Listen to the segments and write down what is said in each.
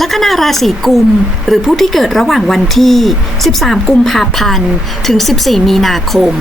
ลัคนาราศีกุม หรือผู้ที่เกิดระหว่างวันที่ 13 กุมภาพันธ์ ถึง 14 มีนาคม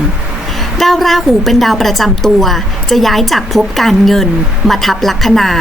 ดาวราหูเป็นดาวประจำตัว จะย้ายจากภพการเงิน มาทับลัคนา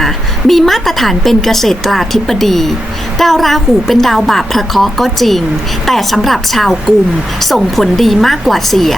มีมาตรฐานเป็นเกษตราธิบดี ดาวราหูเป็นดาวบาปพระเคราะห์ก็จริง แต่สำหรับชาวกุมส่งผลดีมากกว่าเสีย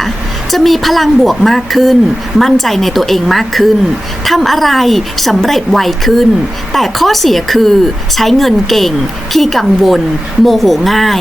จะมีพลังบวกมากขึ้น มั่นใจในตัวเองมากขึ้นทำอะไรสำเร็จไวขึ้น แต่ข้อเสียคือใช้เงินเก่ง ขี้กังวล โมโหง่าย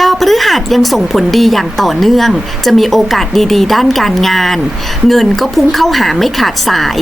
ดาวพฤหัสยังส่งผลดีอย่างต่อเนื่อง จะมีโอกาสดีๆ ด้านการงาน เงินก็พุ่งเข้าหาไม่ขาดสาย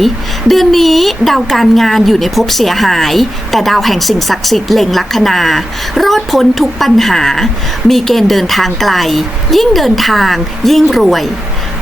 เดือนนี้ดาวการงานอยู่ในภพเสียหาย แต่ดาวแห่งสิ่งศักดิ์สิทธิ์เล็งลัคนา รอดพ้นทุกปัญหา มีเกณฑ์เดินทางไกล ยิ่งเดินทาง ยิ่งรวย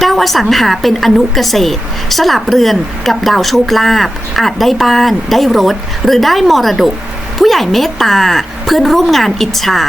ดาวอสังหาเป็นอนุเกษตร สลับเรือนกับดาวโชคลาภอาจได้บ้าน ได้รถ หรือได้มรดก ผู้ใหญ่เมตตา เพื่อนร่วมงานอิจฉา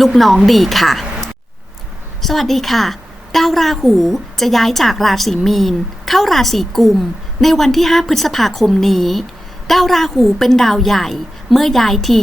ลูกน้องดีค่ะ สวัสดีค่ะ ดาวราหูจะย้ายจากราศีมีน เข้าราศีกุม ในวันที่ 5 พฤษภาคมนี้ ดาวราหูเป็นดาวใหญ่ เมื่อย้ายที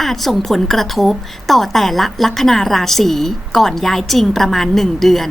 อาจส่งผลกระทบต่อแต่ละลัคนาราศีก่อนย้ายจริงประมาณ 1 เดือน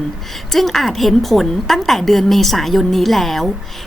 จึงอาจเห็นผลตั้งแต่เดือนเมษายนนี้แล้ว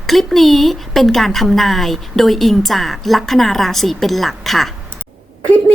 คลิปนี้เป็นการทำนายโดยอิงจากลัคนาราศีเป็นหลักค่ะ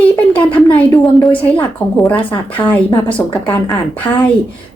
นี้เป็นการทำนายดวงโดยใช้หลักของโหราศาสตร์ไทยมาผสมกับการอ่านไพ่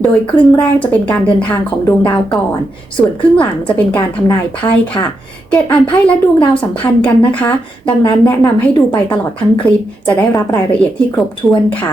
โดยครึ่งแรกจะเป็นการเดินทางของดวงดาวก่อน ส่วนครึ่งหลังจะเป็นการทำนายไพ่ค่ะ เกตอ่านไพ่และดวงดาวสัมพันธ์กันนะคะ ดังนั้นแนะนำให้ดูไปตลอดทั้งคลิป จะได้รับรายละเอียดที่ครบถ้วนค่ะ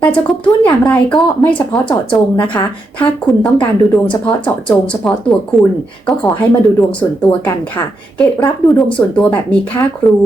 แต่จะครบถ้วนอย่างไรก็ไม่เฉพาะเจาะจงนะคะ ถ้าคุณต้องการดูดวงเฉพาะเจาะจง เฉพาะตัวคุณ ก็ขอให้มาดูดวงส่วนตัวกันค่ะ เกตรับดูดวงส่วนตัวแบบมีค่าครู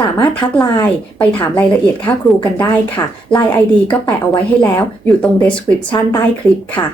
สามารถทักไลน์ไปถามรายละเอียดค่าครูกันได้ค่ะไลน์ ID ก็แปะเอาไว้ให้แล้ว อยู่ตรง description ใต้คลิปค่ะ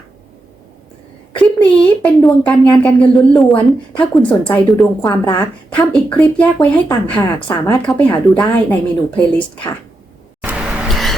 คลิปนี้เป็นดวงการงานการเงินล้วนๆ ถ้าคุณสนใจดูดวงความรัก ทำอีกคลิปแยกไว้ให้ต่างหาก สามารถเข้าไปหาดูได้ในเมนู playlist ค่ะ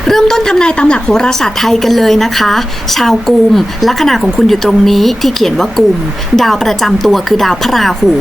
เริ่มต้นทำนายตามหลักโหราศาสตร์ไทยกันเลยนะคะ ชาวกุมลัคนาของคุณอยู่ตรงนี้ที่เขียนว่ากุม ดาวประจำตัวคือดาวพระราหู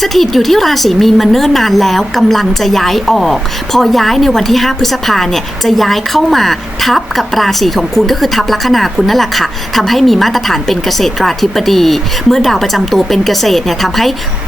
สถิตอยู่ที่ราศีมีนมาเนิ่นนานแล้วกำลังจะย้ายออก พอย้ายในวันที่ 5 พฤษภาเนี่ยจะย้ายเข้ามาทับกับราศีของคุณก็คือทับลัคนาคุณนั่นแหละค่ะทำให้มีมาตรฐานเป็นเกษตราธิบดี เมื่อดาวประจำตัวเป็นเกษตรเนี่ยทำให้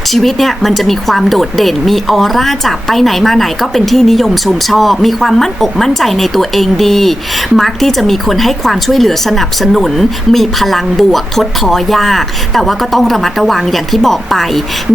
ชีวิตเนี่ยมันจะมีความโดดเด่น มีออร่าจับไปไหนมาไหนก็เป็นที่นิยมชมชอบ มีความมั่นอกมั่นใจในตัวเองดี มักที่จะมีคนให้ความช่วยเหลือสนับสนุน มีพลังบวกทดท้อยาก แต่ว่าก็ต้องระมัดระวังอย่างที่บอกไป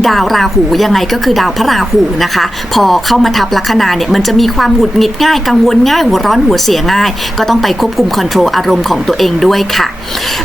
ดาวราหูยังไงก็คือดาวพระราหูนะคะ พอเข้ามาทับลัคนาเนี่ยมันจะมีความหงุดหงิดง่ายกังวลง่ายหัวร้อนหัวเสียง่าย ก็ต้องไปควบคุมคอนโทรลอารมณ์ของตัวเองด้วยค่ะ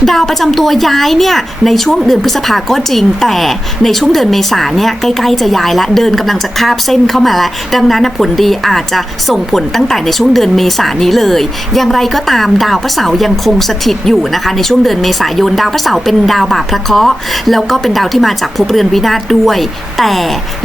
ดาวประจำตัวย้ายเนี่ยในช่วงเดือนพฤษภาก็จริง แต่ในช่วงเดือนเมษาเนี่ยใกล้ๆจะย้ายและเดินกำลังจะคาบเส้นเข้ามาแล้วดังนั้นผลดีอาจจะส่งผลตั้งแต่ในช่วงเดือนเมษานี้เลย อย่างไรก็ตามดาวพระเสาร์ยังคงสถิตอยู่นะคะ ในช่วงเดือนเมษายนดาวพระเสาร์เป็นดาวบาปพระเคราะห์แล้วก็เป็นดาวที่มาจากภพเรือนวินาศด้วย แต่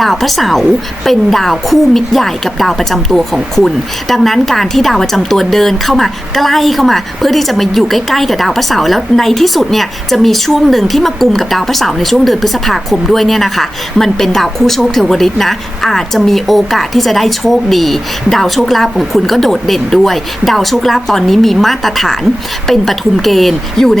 ดาวพระเสาร์เป็นดาวคู่มิตรใหญ่กับดาวประจำตัวของคุณ ดังนั้นการที่ดาวประจำตัวเดินเข้ามาใกล้เข้ามา เพื่อที่จะมาอยู่ใกล้ๆกับดาวพระเสาร์แล้วในที่สุดเนี่ยจะมีช่วงหนึ่งที่มากุมกับดาวพระเสาร์ในช่วงเดือนพฤษภาคมด้วยเนี่ยนะคะ มันเป็นดาวคู่โชคเทวริตนะอาจจะมีโอกาสที่จะได้โชคดี ดาวโชคลาภของคุณก็โดดเด่นด้วยดาวโชคลาภตอนนี้มีมาตรฐาน เป็นปฐุมเกณฑ์ อยู่ใ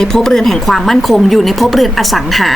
นภพเรือนแห่งความมั่นคง อยู่ในภพเรือนอสังหา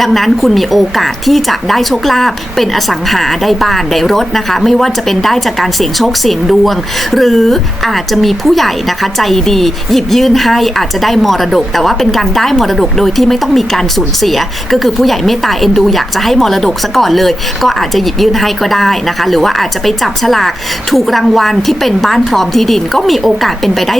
ดังนั้นคุณมีโอกาสที่จะได้โชคลาภเป็นอสังหาได้บ้านได้รถนะคะ ไม่ว่าจะเป็นได้จากการเสี่ยงโชคเสี่ยงดวง หรืออาจจะมีผู้ใหญ่นะคะใจดีหยิบยื่นให้อาจจะได้มรดก แต่ว่าเป็นการได้มรดกโดยที่ไม่ต้องมีการสูญเสีย ก็คือผู้ใหญ่เมตตาเอ็นดูอยากจะให้มรดกซะก่อนเลย ก็อาจจะหยิบยื่นให้ก็ได้นะคะ หรือว่าอาจจะไปจับฉลากถูกรางวัลที่เป็นบ้านพร้อมที่ดินก็มีีโอกาสเป็นไปได้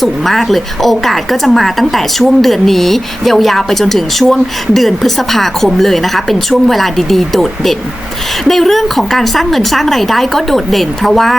สูงมากเลย โอกาสก็จะมาตั้งแต่ช่วงเดือนนี้ ยาวๆไปจนถึงช่วงเดือนพฤษภาคมเลยนะคะ เป็นช่วงเวลาดีๆ โดดเด่น ในเรื่องของการสร้างเงินสร้างไรายได้ก็โดดเด่น เพราะว่า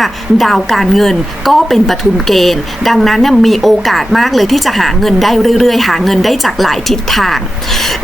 ดาวการเงินก็เป็นปฐุมเกณฑ์ ดังนั้นมีโอกาสมากเลยที่จะหาเงินได้เรื่อยๆ หาเงินได้จากหลายทิศทาง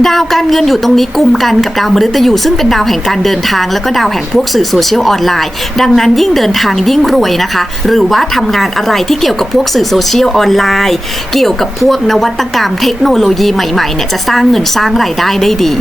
ดาวการเงินอยู่ตรงนี้กลุ่มกันกับดาวมฤตยูซึ่งเป็นดาวแห่งการเดินทาง แล้วก็ดาวแห่งพวกสื่อโซเชียลออนไลน์ ดังนั้นยิ่งเดินทางยิ่งรวยนะคะ หรือว่าทำงานอะไรที่เกี่ยวกับพวกสื่อโซเชียลออนไลน์ เกี่ยวกับพวกนวัตกรรมเทคโนโลยีใหม่ๆเนี่ยจะสร้างเงินสร้างรายได้ได้ดี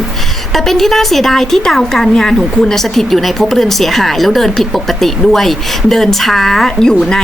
แต่เป็นที่น่าเสียดายที่ดาวการงานของคุณนะสถิตอยู่ในภพเรือนเสียหาย แล้วเดินผิดปกติด้วย เดินช้าอยู่ใน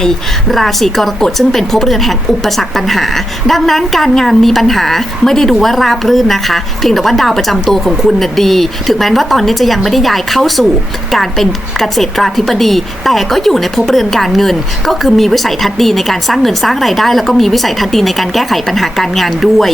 ราศีกรกฎซึ่งเป็นภพเรือนแห่งอุปสรรคปัญหา ดังนั้นการงานมีปัญหาไม่ได้ดูว่าราบรื่นนะคะ เพียงแต่ว่าดาวประจำตัวของคุณน่ะดี ถึงแม้ว่าตอนนี้จะยังไม่ได้ย้ายเข้าสู่ การเป็นเกษตราธิบดี แต่ก็อยู่ในภพเรือนการเงิน ก็คือมีวิสัยทัศน์ดีในการสร้างเงินสร้างรายได้ แล้วก็มีวิสัยทัศน์ดีในการแก้ไขปัญหาการงานด้วย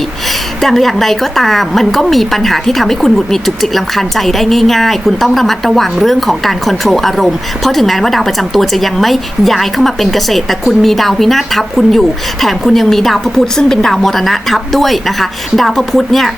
แต่อย่างไรก็ตาม มันก็มีปัญหาที่ทำให้คุณหงุดหงิดจุกจิกลำคาญใจได้ง่าย ๆ คุณต้องระมัดระวังเรื่องของการควบคุมอารมณ์ เพราะถึงแม้ว่าดาวประจำตัวจะยังไม่ย้ายเข้ามาเป็นเกษตร แต่คุณมีดาววินาศทับคุณอยู่ แถมคุณยังมีดาวพระพุธซึ่งเป็นดาวมรณะทับด้วยนะคะ ดาวพระพุธเนี่ย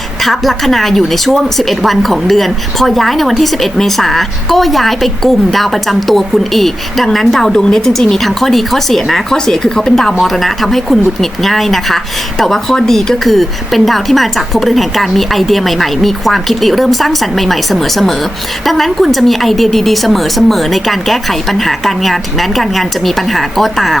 ทับลัคนาอยู่ในช่วง 11 วันของเดือน พอย้ายในวันที่ 11 เมษาก็ย้ายไปกลุ่มดาวประจำตัวคุณอีก ดังนั้นดาวดวงนี้จริงๆมีทั้งข้อดีข้อเสียนะ ข้อเสียคือเขาเป็นดาวมรณะทำให้คุณหงุดหงิดง่ายนะคะ แต่ว่าข้อดีก็คือเป็นดาวที่มาจากภพเรือนแห่งการมีไอเดียใหม่ๆ มีความคิดริเริ่มสร้างสรรค์ใหม่ๆเสมอๆดังนั้นคุณจะมีไอเดียดีๆเสมอๆในการแก้ไขปัญหาการงานถึงแม้การงานจะมีปัญหาก็ตาม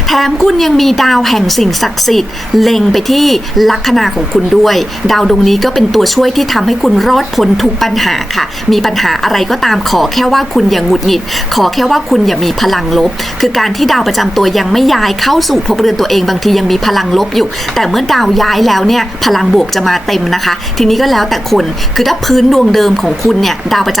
แถมคุณยังมีดาวแห่งสิ่งศักดิ์สิทธิ์เล็งไปที่ลัคนาของคุณด้วย ดาวดวงนี้ก็เป็นตัวช่วยที่ทำให้คุณรอดพ้นทุกปัญหาค่ะ มีปัญหาอะไรก็ตามขอแค่ว่าคุณอย่างหงุดหงิด ขอแค่ว่าคุณอย่ามีพลังลบ คือการที่ดาวประจำตัวยังไม่ย้ายเข้าสู่ภพเรือนตัวเองบางทียังมีพลังลบอยู่ แต่เมื่อดาวย้ายแล้วเนี่ยพลังบวกจะมาเต็มนะคะ ทีนี้ก็แล้วแต่คนคือถ้าพื้นดวงเดิมของคุณเนี่ยดาวประจ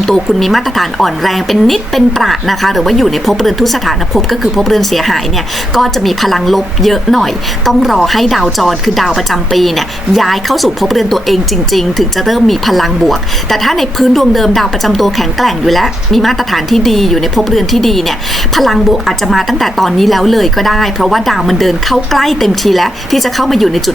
ำตัวคุณมีมาตรฐานอ่อนแรงเป็นนิดเป็นประนะคะ หรือว่าอยู่ในภพเรือนทุสถานภพก็คือภพเรือนเสียหายเนี่ยก็จะมีพลังลบเยอะหน่อย ต้องรอให้ดาวจรคือดาวประจำปีเนี่ยย้ายเข้าสู่ภพเรือนตัวเองจริง ๆ ถึงจะเริ่มมีพลังบวก แต่ถ้าในพื้นดวงเดิมดาวประจำตัวแข็งแกร่งอยู่แล้ว มีมาตรฐานที่ดีอยู่ในภพเรือนที่ดีเนี่ยพลังบวกอาจจะมาตั้งแต่ตอนนี้แล้วเลยก็ได้ เพราะว่าดาวมันเดินเข้าใกล้เต็มทีแล้ว ที่จะเข้ามาอยู่ในจุด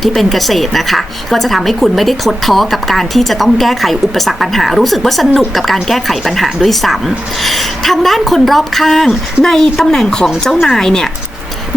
ที่เป็นเกษตรนะคะ ก็จะทำให้คุณไม่ได้ทดท้อกับการที่จะต้องแก้ไขอุปสรรคปัญหา รู้สึกว่าสนุกกับการแก้ไขปัญหาด้วยซ้ำทางด้านคนรอบข้าง ในตำแหน่งของเจ้านายเนี่ย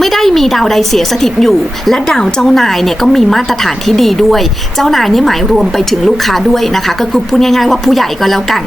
ไม่ได้มีดาวใดเสียสถิตอยู่ และดาวเจ้านายเนี่ยก็มีมาตรฐานที่ดีด้วย เจ้านายนี่หมายรวมไปถึงลูกค้าด้วยนะคะ ก็คือพูดง่ายๆว่าผู้ใหญ่ก็แล้วกัน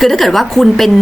คือถ้าเกิดว่าคุณเป็น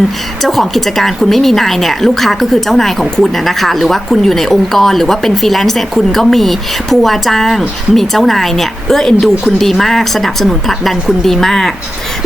เจ้าของกิจการคุณไม่มีนายเนี่ยลูกค้าก็คือเจ้านายของคุณนะคะ หรือว่าคุณอยู่ในองค์กร หรือว่าเป็นฟรีแลนซ์เนี่ยคุณก็มีผู้ว่าจ้าง มีเจ้านายเนี่ยเอื้อเอ็นดูคุณดีมาก สนับสนุนผลักดันคุณดีมาก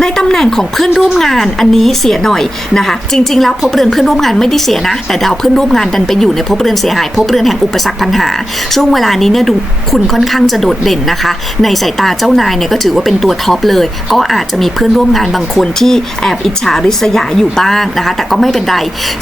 ในตำแหน่งของเพื่อนร่วมงานอันนี้เสียหน่อยนะคะ จริง ๆ แล้วพบเรือนเพื่อนร่วมงานไม่ได้เสียนะ แต่ดาวเพื่อนร่วมงานดันไปอยู่ในภพเรือนเสียหายภพเรือนแห่งอุปสรรคปัญหา ช่วงเวลานี้เนี่ยดูคุณค่อนข้างจะโดดเด่นนะคะ ในสายตาเจ้านายเนี่ยก็ถือว่าเป็นตัวท็อปเลย ก็อาจจะมีเพื่อนร่วมงานบางคนที่แอบอิจฉาริษยาอยู่บ้างนะคะ แต่ก็ไม่เป็นไร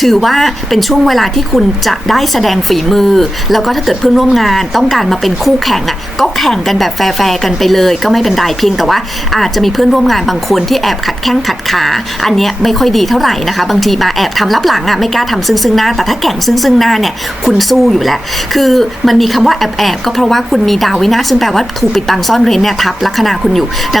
ถือว่าเป็นช่วงเวลาที่คุณจะได้แสดงฝีมือ แล้วก็ถ้าเกิดเพื่อนร่วมงานต้องการมาเป็นคู่แข่งอะก็แข่งกันแบบแฟร์ๆกันไปเลย ก็ไม่เป็นไรเพียงแต่ว่าอาจจะมีเพื่อนร่วมงานบางคนที่แอบขัดแข้งขัดขา อันเนี้ยไม่ค่อยดีเท่าไหร่นะคะ บางทีมาแอบทำลับหลังอะไม่กล้าทำซึ่งซึ่งหน้า แต่ถ้าแข่งซึ่งซึ่งหน้าเนี่ยคุณสู้อยู่แล้ว คือมันมีคำว่าแอบแอบก็เพราะว่าคุณมีดาววินาศซึ่งแปลว่าถูกปิดบังซ่อนเร้นเนี่ยทับลัคนาคุณอยู่ ดั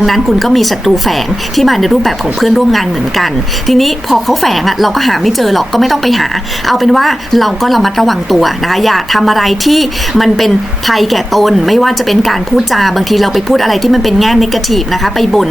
งนั้นคุณก็มีศัตรูแฝงที่มาในรูปแบบของเพื่อนร่วมงานเหมือนกัน ทีนี้พอเขาแฝงอะเราก็หาไม่เจอหรอกก็ไม่ต้องไปหา เอาเป็นว่าเราก็ระมัดระวังตัวนะคะอย่าทำอะไรที่มันเป็นภัยแก่ตน ไม่ว่าจะเป็นการพูดจาบางทีเราไปพูดอะไรที่มันเป็นแง่นกทีฟนะคะไปบ่น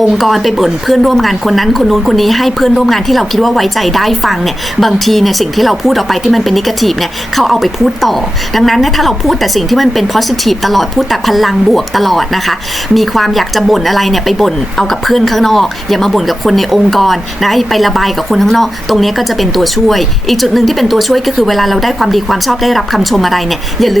องค์กรไปบ่นเพื่อนร่วมงานคนนั้นคนนู้นคนนี้ให้เพื่อนร่วมงานที่เราคิดว่าไว้ใจได้ฟังเนี่ยบางทีเนี่ยสิ่งที่เราพูดออกไปที่มันเป็นนิเกทีฟเนี่ยเขาเอาไปพูดต่อ ดังนั้นเนี่ยถ้าเราพูดแต่สิ่งที่มันเป็น positive ตลอดพูดแต่พลังบวกตลอดนะคะ มีความอยากจะบ่นอะไรเนี่ยไปบ่นเอากับเพื่อนข้างนอก อย่ามาบ่นกับคนในองค์กรนะไประบายกับคนข้างนอก ตรงนี้ก็จะเป็นตัวช่วย อีกจุดหนึ่งที่เป็นตัวช่วยก็คือเวลาเราได้ความดีความชอบได้รับคำชมอะไรเนี่ยอย่าลื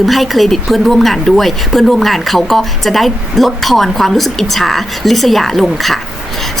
มให้เครดิตเพื่อนร่วมงานด้วย เพื่อนร่วมงานเขาก็จะได้ลดทอนความรู้สึกอิจฉาลิษยาลงค่ะ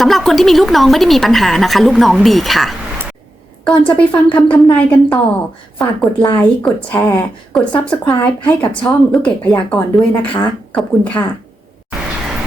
สำหรับคนที่มีลูกน้องไม่ได้มีปัญหานะคะ ลูกน้องดีค่ะ ก่อนจะไปฟังคำทำนายกันต่อ ฝากกดไลค์ กดแชร์ กด Subscribe ให้กับช่องลูกเกดพยากรณ์ด้วยนะคะ ขอบคุณค่ะ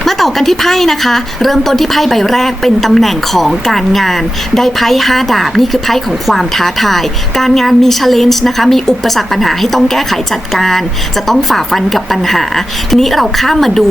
มาต่อกันที่ไพ่นะคะ เริ่มต้นที่ไพ่ใบแรกเป็นตำแหน่งของการงาน ได้ไพ่5ดาบนี่คือไพ่ของความท้าทาย การงานมี challenge นะคะ มีอุปสรรคปัญหาให้ต้องแก้ไขจัดการ จะต้องฝ่าฟันกับปัญหา ทีนี้เราข้ามมาดู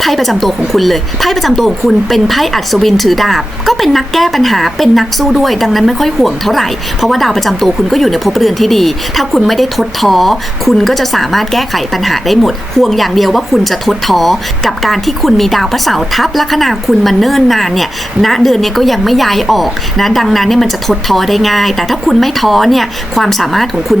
ไพ่ประจำตัวของคุณเลยไพ่ประจำตัวของคุณเป็นไพ่อัศวินถือดาบ ก็เป็นนักแก้ปัญหาเป็นนักสู้ด้วย ดังนั้นไม่ค่อยห่วงเท่าไหร่เพราะว่าดาวประจำตัวคุณก็อยู่ในภพเรือนที่ดี ถ้าคุณไม่ได้ทดท้อคุณก็จะสามารถแก้ไขปัญหาได้หมดห่วงอย่างเดียวว่าคุณจะทดท้อกับการที่คุณมีดาวพระเสาทับลัคนาคุณมาเนิ่นนานเนี่ยณเดือนเนี้ก็ยังไม่ย้ายออกนะดังนั้นเนี่ยมันจะทดท้อได้ง่าย แต่ถ้าคุณไม่ท้อเนี่ยความสามารถของคุณ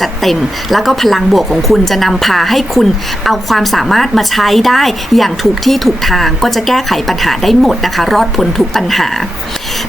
จะเต็ม แล้วก็พลังบวกของคุณจะนำพาให้คุณเอาความสามารถมาใช้ได้อย่างถูกที่ถูกทางก็จะแก้ไขปัญหาได้หมดนะคะ รอดพ้นทุกปัญหา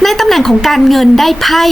ในตำแหน่งของการเงินได้ไพ่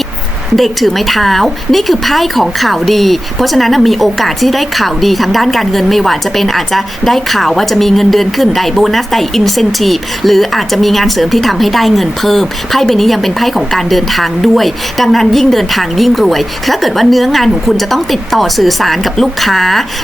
เด็กถือไม้เท้า นี่คือไพ่ของข่าวดี เพราะฉะนั้นนะมีโอกาสที่ได้ข่าวดีทางด้านการเงินไม่ว่าจะเป็นอาจจะได้ข่าวว่าจะมีเงินเดือนขึ้นได้โบนัสได้อินเซนティブหรืออาจจะมีงานเสริมที่ทำให้ได้เงินเพิ่ม ไพ่ใบนี้ยังเป็นไพ่ของการเดินทางด้วย ดังนั้นยิ่งเดินทางยิ่งรวย ถ้าเกิดว่าเนื้องานของคุณจะต้องติดต่อสื่อสารกับลูกค้า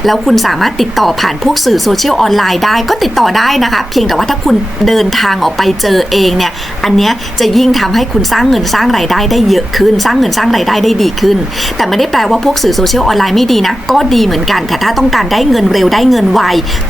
แล้วคุณสามารถติดต่อผ่านพวกสื่อโซเชียลออนไลน์ได้ก็ติดต่อได้นะคะ เพียงแต่ว่าถ้าคุณเดินทางออกไปเจอเองเนี่ย อันเนี้ยจะยิ่งทำให้คุณสร้างเงินสร้างรายได้ได้เยอะขึ้น สร้างเงิน นสร้างรายได้ได้ดีขึ้น แต่ไม่ได้แปลว่าพวกสื่อโซเชียลออนไลน์ไม่ดีนะ ก็ดีเหมือนกัน แต่ถ้าต้องการได้เงินเร็วได้เงินไว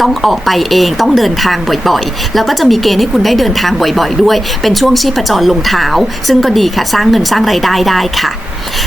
ต้องออกไปเองต้องเดินทางบ่อยๆ แล้วก็จะมีเกณฑ์ให้คุณได้เดินทางบ่อยๆ ด้วย เป็นช่วงชีพจรลงเท้า ซึ่งก็ดีค่ะสร้างเงินสร้างรายได้ได้ค่ะ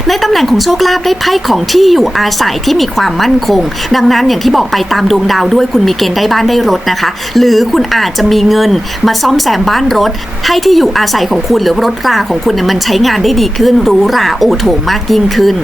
ในตำแหน่งของโชคลาภได้ไพ่ของที่อยู่อาศัยที่มีความมั่นคง ดังนั้นอย่างที่บอกไปตามดวงดาวด้วยคุณมีเกณฑ์ได้บ้านได้รถนะคะ หรือคุณอาจจะมีเงินมาซ่อมแซมบ้านรถ ให้ที่อยู่อาศัยของคุณหรือรถราของคุณเนี่ยมันใช้งานได้ดีขึ้นหรู้ราโอโถงมากยิ่งขึ้น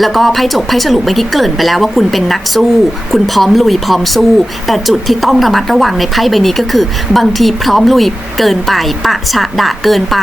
แล้วก็ไพ่จบไพ่ฉลุเมื่อกี้เกริ่นไปแล้วว่าคุณเป็นนักสู้ คุณพร้อมลุยพร้อมสู้ แต่จุดที่ต้องระมัดระวังในไพ่ใบนี้ก็คือ บางทีพร้อมลุยเกินไป ปะฉะดะเกินไป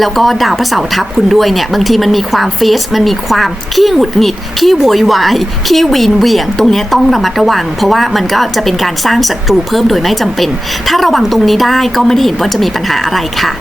แล้วก็ดาวพระเสาร์ทับคุณด้วยเนี่ยบางทีมันมีความเฟสมันมีความขี้หงุดหงิด ขี้โวยวาย ขี้วีนเหวี่ยง ตรงนี้ต้องระมัดระวัง เพราะว่ามันก็จะเป็นการสร้างศัตรูเพิ่มโดยไม่จำเป็น ถ้าระวังตรงนี้ได้ก็ไม่ได้เห็นว่าจะมีปัญหาอะไรค่ะ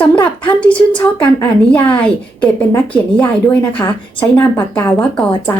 สำหรับท่านที่ชื่นชอบการอ่านนิยาย เกดเป็นนักเขียนนิยายด้วยนะคะ ใช้นามปากกาว่ากอใจ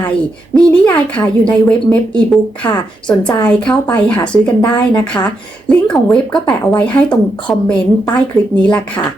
มีนิยายขายอยู่ในเว็บเม p อีบุ๊กค่ะ สนใจเข้าไปหาซื้อกันได้นะคะ ลิงก์ของเว็บก็แปะเอาไว้ให้ตรงคอมเมนต์ใต้คลิปนี้แหละค่ะ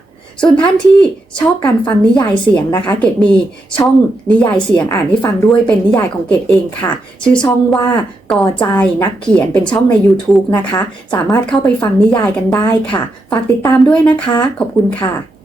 ส่วนท่านที่ชอบการฟังนิยายเสียงนะคะ เกดมีช่องนิยายเสียงอ่านให้ฟังด้วยเป็นนิยายของเกดเองค่ะ ชื่อช่องว่ากอใจนักเขียนเป็นช่องใน YouTube นะคะ สามารถเข้าไปฟังนิยายกันได้ค่ะ ฝากติดตามด้วยนะคะ ขอบคุณค่ะ